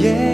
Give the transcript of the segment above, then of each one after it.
yeah.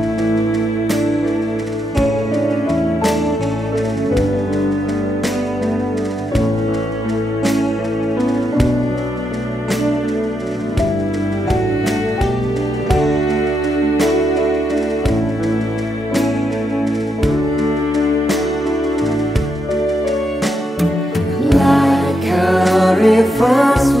me faz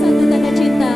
Satu tanda cinta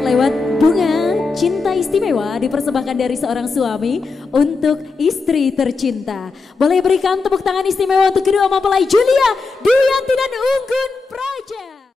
lewat bunga cinta istimewa dipersembahkan dari seorang suami untuk istri tercinta. Boleh berikan tepuk tangan istimewa untuk kedua mempelai Julia Duyanti dan Unggun Praja.